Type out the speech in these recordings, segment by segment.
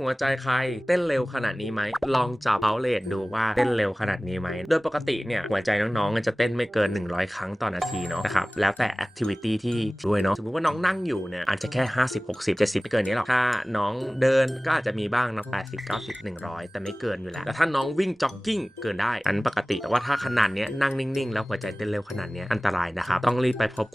หัวใจใครเต้นเร็วขนาดนี้ไหม ลองจับเ u าเลทดูว่าเต้นเร็วขนาดนี้ไหม โดยปกติเนี่ยหัวใจน้องๆมันจะเต้นไม่เกิน 100 ครั้งต่อนาทีเนาะนะครับ แล้วแต่แอคทิวิตี้ที่ด้วยเนาะ สมมติว่าน้องนั่งอยู่เนี่ยอาจจะแค่ 50 60 70 ไม่เกินนี้หรอก ถ้าน้องเดินก็อาจจะมีบ้างเนาะ80 90 100 แต่ไม่เกินอยู่แล้ว แต่ถ้าน้องวิ่งจ็อกกิ้งเกินได้ อันปกติ แต่ว่าถ้าขนาดเนี้ยนั่งนิ่งๆ แล้วหัวใจเต้นเร็วขนาดเนี้ยอันตรายนะครับ ต้องรีบไปพบ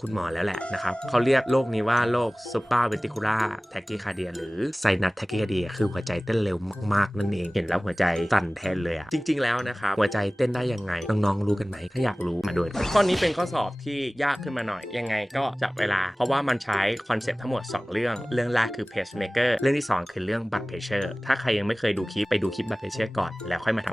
คุณหมอแล้วแหละนะครับเขาเรียกโรคนี้ว่าโรคซูเปอร์เวนติคูล่าแท c กิคาเดียหรือไซนัสแท c กิคาเดียคือหัวใจเต้นเร็วมากๆนั่นเองเห็นแล้วหัวใจสั่นแทนเลยอะจริง ๆแล้วนะครับหัวใจเต้นได้ยังไงน้องๆรู้กันไหมถ้าอยากรู้มาดูกันข้อนี้เป็นข้อสอบที่ยากขึ้นมาหน่อยยังไงก็จับเวลา เพราะว่ามันใช้คอนเซปต์ทั้งหมด 2 เรื่อง เรื่องแรกคือ pacemaker เรื่องที่ 2 คือเรื่อง blood pressure ถ้าใครยังไม่เคยดูคลิปไปดูคลิป blood pressure ก่อน แล้วค่อยมาท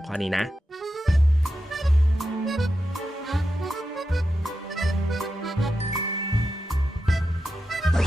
ำข้อนี้นะ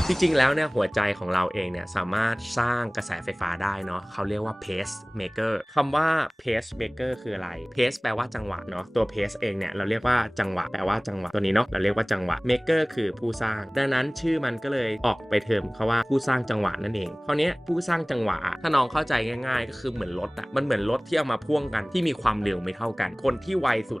จริงๆ แล้วเนี่ยหัวใจของเราเองเนี่ยสามารถสร้างกระแสไฟฟ้าได้เนาะเขาเรียกว่า pacemaker คำว่า pacemaker คืออะไร pace แปลว่าจังหวะเนาะตัว pace เองเนี่ยเราเรียกว่าจังหวะแปลว่าจังหวะตัวนี้เนาะเราเรียกว่าจังหวะ maker คือผู้สร้าง ดังนั้นชื่อมันก็เลยออกไปเทอมเขาว่าผู้สร้างจังหวะนั่นเองคราวนี้ผู้สร้างจังหวะถ้าน้องเข้าใจง่าย ๆ ก็คือเหมือนรถอะมันเหมือนรถที่เอามาพ่วงกันที่มีความเร็วไม่เท่ากัน คนที่ไวสุด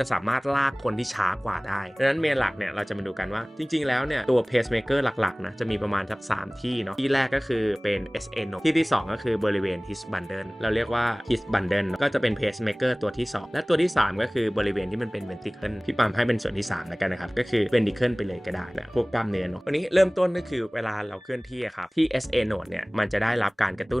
จะสามารถลากคนที่ช้ากว่าได้ดังนั้นเมนหลักเนี่ยเราจะมาดูกันว่าจริง ๆ แล้วเนี่ยตัว pacemaker หลักๆนะจะมีีประมาณสักสามที่เนาะที่แรกก็คือเป็น SA node ที่ที่ 2 ก็คือบริเวณ his bundle เราเรียกว่า his bundle ก็จะเป็น pacemaker ตัวที่ 2 และตัวที่ 3 ก็คือบริเวณที่มันเป็น ventricle พี่ปามให้เป็นส่วนที่3แล้วกันนะครับ ก็คือ ventricle ไปเลยก็ได้นะพวกกล้ามเนื้อเนาะวันนี้เริ่มต้นก็คือเวลาเราเคลื่อนที่ครับที่ SA node เนี่ยมันจะได้รับการกระตุ้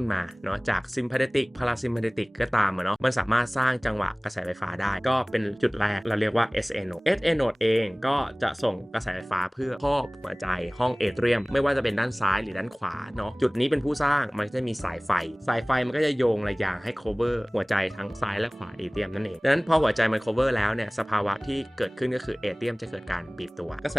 นมาเนาะจาก sympathetic parasympathetic ก็ตามอะเนาะมันสามารถสร้างจังหวะกระแสไฟฟ้าได้ ก็เป็นจุดแรกเราเรียกว่า SA node SA node เองก็จะส่งกระแสไฟฟ้าเพื่อครอบหัวใจห้องเอเทรียมไม่ว่าจะเป็นด้านซ้ายหรือด้านขวาเนาะจุดนี้เป็นผู้สร้างมันจะมีสายไฟ สายไฟมันก็จะโยงระยางให้ cover หัวใจทั้งซ้ายและขวาเอเทียมนั่นเองดังนั้นพอหัวใจมัน cover แล้วเนี่ยสภาวะที่เกิดขึ้นก็คือเอเทียมจะเกิดการบีบตัว กระแส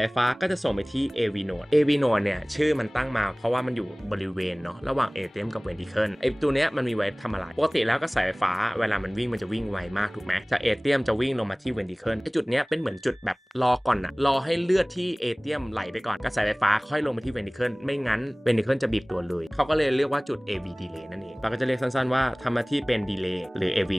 ไฟฟ้าก็จะส่งไปที่ AV node AV node เนี่ยชื่อมันตั้งมา เพราะว่ามันอยู่บริเวณเนาะระหว่างเอเทียมกับเวนทิเคิลไอตัวเนี้ยมันมีไว้ทำอะไรปกติแล้วกระแสไฟฟ้าเวลามันวิ่งมันจะวิ่งไวมากถูกไหมจากเอเทียมจะวิ่งลงมาที่เวนทิเคิลไอจุดเนี้ยเป็นเหมือนจุดแบบรอก่อนอะรอให้เลือดที่เอเทียมไหลไปก่อนกระแสไฟฟ้าค่อยลงไปที่เวนทิเคิลไม่งั้นเวนทิเคิลจะบีบตัวเลย เขาก็เลยเรียกว่าจุด AV delay นั่นเองเราก็จะเรียกสั้นๆว่าทำหน้าที่เป็น delay หรือ AV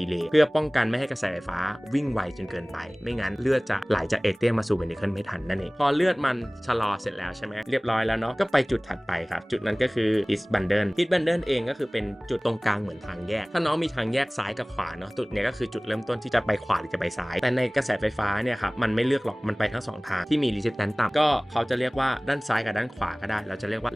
delay เพื่อป้องกันไม่ให้กระแสไฟฟ้าวิ่งไวจนเกินไป ไม่งั้นเลือดจะไหลจากเอเทียมมาสู่เวนทิเคิลไม่ทันนั่นเอง พอเลือดมันชะลอเสร็จแล้วใช่ไหมเรียบร้อยแล้วเนาะก็ไปจุดถัดไปครับ จุดนั้นก็คือ his bundle his bundle เองก็คือเป็นจุดตรงกลางเหมือนทางแยก ถ้าน้องมีทางแยกซ้ายกับขวาเนาะจุดเนี้ยก็คือจุดเริ่มต้นที่จะไปขวาหรือจะไปซ้าย แต่ในกระแสไฟฟ้าเนี่ยครับมันไม่เลือกหรอกมันไปทั้งสองทางที่มี resistance ต่ำก็เขาจะเรียกว่าด้านซ้ายกับด้านขวาก็ได้ เราจะเรียกว่า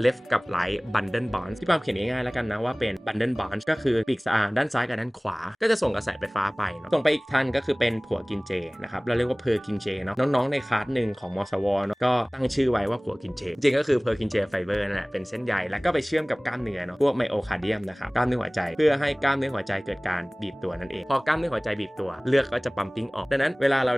left กับ right bundle bonds ที่ปามเขียนง่ายๆแล้วกันนะว่าเป็น bundle bonds ก็คือปีกสะอาด้านซ้ายกับด้านขวา ก็จะส่งกระแสไฟฟ้าไปเนาะส่งไปอีกท่านก็คือเป็นผัวกินเจนะครับเราเรียกว่าเพอร์กินเจเนาะน้องๆในคลาสหนึ่งของมสวเนาะก็ตั้งชื่อไว้ว่าผัวกินเจจริงๆก็คือเพอร์กินเจไฟเบอร์นั่นแหละเป็นเส้นใยแล้วก็ไปเชื่อมกับกล้ามเนื้อเนาะพวกไมโอคาร์เดียมนะครับกล้ามเนื้อหัวใจเพื่อให้กล้ามเนื้อหัวใจเกิดการบีบตัวนั่นเองพอกล้ามเนื้อหัวใจบีบตัวเลือดก็จะปั๊มปิ้งออกดังนั้นเวลาเรา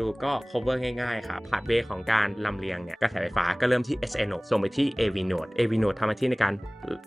ดูก็ cover ง่ายๆครับผ่านเวของการลำเลียงเนี่ยกระแสไฟฟ้าก็เริ่มที่ SNO ส่งไปที่ AV node AV n o d ทำหน้าที่ในการ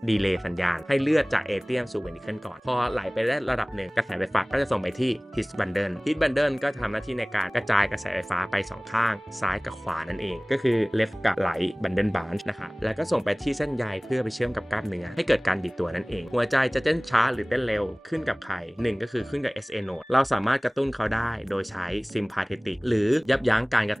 ดีเลย์สัญญาณ ให้เลือดจากเอเทียมสู่เวนิเคิลก่อน พอไหลไปได้ระดับหนึ่งกระแสไฟฟ้าก็จะส่งไปที่ his bundle his bundle ก็ทำหน้าที่ในการกระจายกระแสไฟฟ้าไปสองข้าง ซ้ายกับขวานั่นเอง ก็คือ left กับ right bundle branch นะครับแล้วก็ส่งไปที่เส้นใยเพื่อไปเชื่อมกับกล้ามเนื้อให้เกิดการบีบตัวนั่นเอง หัวใจจะเต้นช้าหรือเต้นเร็วขึ้นกับใครหนึ่งก็คือขึ้นกับ SA node เราสามารถกระตุ้นเขาได้โดยใช้ sympathetic หรือยับยั้งการกระ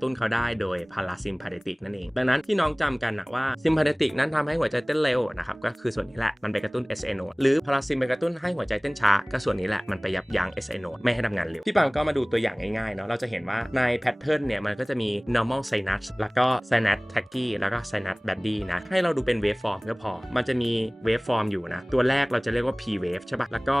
ตุ้นเขาได้โดย parasympathetic นั่นเอง ดังนั้นที่น้องจำกันนะว่า sympathetic นั้นทำให้หัวใจเต้นเร็วนะครับก็คือส่วนนี้แหละมันไปกระตุ้น SNO หรือ parasym ไปกระตุ้นให้หัวใจเต้นช้าก็ส่วนนี้แหละมันไปยับยั้ง SNO ไม่ให้ทำงานเร็วพี่ปามก็มาดูตัวอย่างง่ายๆเนาะเราจะเห็นว่าในแพทเทิร์นเนี่ยมันก็จะมี normal sinus แล้วก็ sinus tachy แล้วก็ sinus bady นะให้เราดูเป็น waveform ก็พอ มันจะมี waveform อยู่นะตัวแรกเราจะเรียกว่า p wave ใช่ปะแล้วก็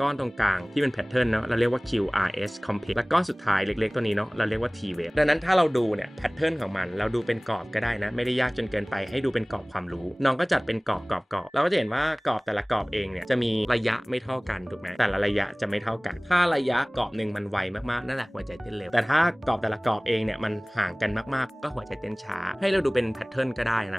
ก้อนตรงกลางที่เป็นแพทเทิร์นเนาะเราเรียกว่า QRS complex แล้วก้อนสุดท้ายเล็กๆ ตัวนี้เนาะเราเรียกว่า T wave ดังนั้นถ้าเราดูเนี่ยแพทเทิร์นของมัน เราดูเป็นกรอบก็ได้นะไม่ได้ยากจนเกินไปให้ดูเป็นกรอบความรูน้องก็จัดเป็นกรอบกรอบกรอบเราก็จะเห็นว่ากรอบแต่ละกรอบเองเนี่ยจะมีระยะไม่เท่ากันถูกไหมแต่ละระยะจะไม่เท่ากัน ถ้าระยะกรอบหนึ่งมันไวมากๆนั่นแหละหัวใจเต้นเร็ว แต่ถ้ากรอบแต่ละกรอบเองเนี่ยมันห่างกันมากๆ ก็หัวใจเต้นช้า ให้เราดูเป็นแพทเทิร์นก็ได้น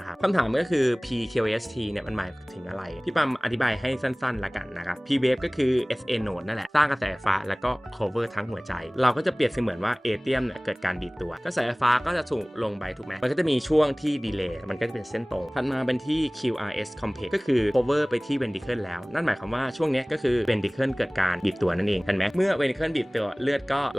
ะครับคำถามก็คือ PQST เนี่ยมันหมายถึงอะไร พี่ปั๊มอธิบายให้สั้นๆละกันนะครับ P wave ก็คือ SA node นั่นแหละสร้างกระแสไฟฟ้าแล้วก็ cover ทั้งหัวใจ เราก็จะเปรียบเสมือนว่าเอเทียมเนี่ยเกิดการบีบตัว กระแสไฟฟ้าก็จะสูงลงไปถูกไหมมันก็จะมีช่วงที่ดีเลย์มันก็จะเป็นเส้นตรงถัดมามาเป็นที่ QRS complex ก็คือ cover ไปที่ ventricle แล้ว นั่นหมายความว่าช่วงนี้ก็คือ ventricle เกิดการบีบตัวนั่นเองเห็นไหมเมื่อ ventricle บีบตัวเลือดก็ไ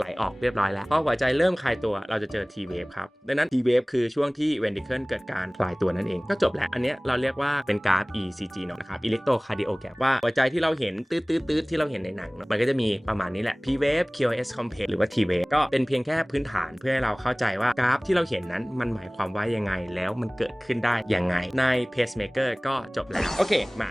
หลออกเรียบร้อยแล้วพอหัวใจเริ่มคลายตัวเราจะเจอ T wave ครับดังนั้น T wave คือช่วงที่ ventricle เกิดการคลายตัวนั่นเอง ก็จบแล้วอันนี้เราเรียกว่าเป็นกราฟ ECG เนอะนะครับ electrocardiogram ว่าหัวใจที่เราเห็นตืดตืดตืดที่เราเห็นในหนังเนอะมันก็จะมีประมาณนี้แหละ P wave QRS complex หรือว่า T wave ก็เป็นเพียงแค่พื้นฐานเพื่อให้เราเข้าใจว่ากราฟที่เราเห็นนั้นมันหมายความว่ายังไงแล้วมันเกิดขึ้นได้ยังไงใน pacemaker ก็จบแล้ว โอเค มา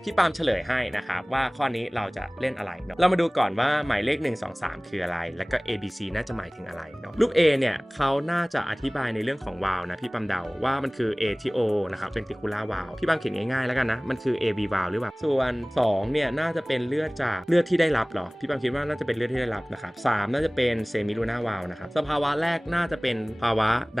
พี่ปามเฉลยให้นะครับ ว่าข้อนี้เราจะเล่นอะไรเนาะเรามาดูก่อนว่าหมายเลข 1 2 3 คืออะไร แล้วก็ A B C น่าจะหมายถึงอะไรเนาะรูป A เนี่ยเขาน่าจะอธิบายในเรื่องของวาล์วนะพี่ปามเดาว่ามันคือ A ที่ O นะครับเป็นติคูล่าวาล์วพี่ปามเขียนง่ายๆแล้วกันนะ มันคือ A B วาล์วหรือเปล่าส่วน 2 เนี่ยน่าจะเป็นเลือดจากเลือดที่ได้รับเหรอพี่ปามคิดว่าน่าจะเป็นเลือดที่ได้รับนะครับสามน่าจะเป็นเซมิลูนาวาล์วนะครับสภาวะแรกน่าจะเป็นภาวะได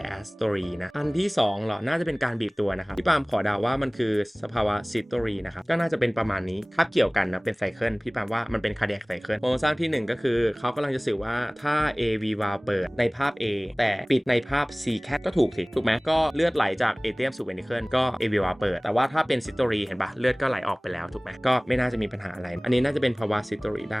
แอสโตรีนะอันที่สองเหรอน่าจะเป็นการบีบตัวนะครับพี่ปามขอเดาว่ามันคือสภาวะซิตโตรีนะครับก็น่าจะเป็นประมาณนี้คาบเกี่ยวกันนะเป็นไซเคิลพี่ปามว่ามันเป็นคาเดียกไซเคิลโครงสร้างทีหนึ่1 ก็คือเขากำลังจะสื่อว่าถ้า AV valve เปิดในภาพ A แต่ปิดในภาพ C cat ก็ถูกสิถูกไหมก็เลือดไหลจากเอเทียมสู่เวนิเคิลก็ AV valve เปิด แต่ว่าถ้าเป็นซิตโตรีเห็นปะเลือดก็ไหลออกไปแล้วถูกไหมก็ไม่น่าจะมีปัญหาอะไร อันนี้น่าจะเป็นภาวะซิตโตรีได้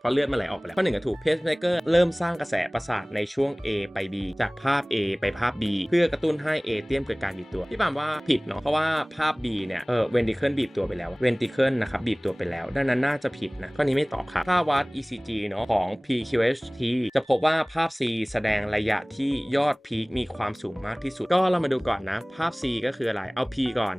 เพราะเลือดมันไหลออกไปแล้วข้อหนึ่งก็ถูกเพสเมเกอร์เริ่มสร้างกระแสประสาทในช่วง A ไป B จากภาพ A ไปภาพ B เพื่อกระตุ้นให้เอเทียมเกิดการบีตัวพี่ปามว่าผิดเนาะเพราะว่าภาพ B เนี่ยเออเวนติเคิลบีบตัวไปแล้วเวนติเคิลนะครับบีบตัวไปแล้วดังนั้นน่าจะผิดนะข้อนี้ไม่ตอบครับถ้าวัด ECG เนาะของ PQHT จะพบว่าภาพ C แสดงระยะที่ยอดพีคมีความสูงมากที่สุด ก็เรามาดูก่อนนะ ภาพ C ก็คืออะไรเอา P ก่อน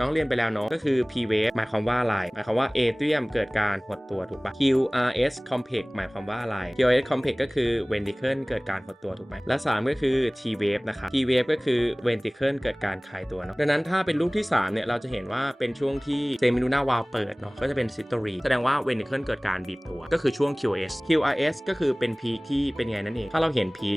น้องเรียนไปแล้วเนาะก็คือ P wave หมายความว่าอะไรหมายความว่าเอเทียมเกิดการหดตัวถูกปะ QRS complex หมายความว่าอะไร QRS complex ก็คือ ventricle เกิดการหดตัวถูกไหมและ 3 ก็คือ T wave นะครับ T wave ก็คือ ventricle เกิดการคลายตัวเนาะดังนั้นถ้าเป็นรูปที่3เนี่ยเราราจะเห็นว่าเป็นช่วงที่เซมิลูนาวาเปิดเนาะก็จะเป็นซิตโตรีแสดงว่า ventricle เกิดการบีบตัว ก็คือช่วง QRS QRS ก็คือเป็นพีคที่เป็นไงนั่นเอง ถ้าเราเห็นพีค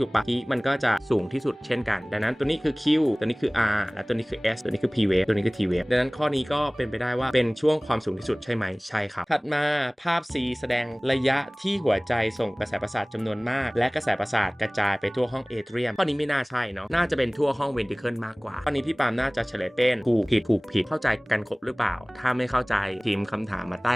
ถูกปะพีคมันก็จะสูงที่สุดเช่นกัน ดังนั้นตัวนี้คือ Q ตัวนี้คือ R และตัวนี้คือ S ตัวนี้คือ P wave ตัวนี้คือ T wave ดังนั้นข้อนี้ก็เป็นไปได้ว่าเป็นช่วงความสูงที่สุดใช่ไหมใช่ครับถัดมาภาพ C แสดงระยะที่หัวใจส่งกระแสประสาทจำนวนมาก และกระแสประสาทกระจายไปทั่วห้องเอเทรียมข้อนี้ไม่น่าใช่เนาะน่าจะเป็นทั่วห้องเวนติเคิลมากกว่าข้อนี้พี่ปามน่าจะเฉลยเป็นถูกผิดถูกผิดเข้าใจกันครบหรือเปล่า ถ้าไม่เข้าใจพิมพ์คำถามมาใต้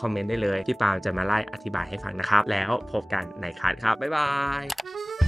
คอมเมนต์ได้เลย ที่ปาล์มจะมาไล่อธิบายให้ฟังนะครับ แล้วพบกันในคลาสครับ บ๊ายบาย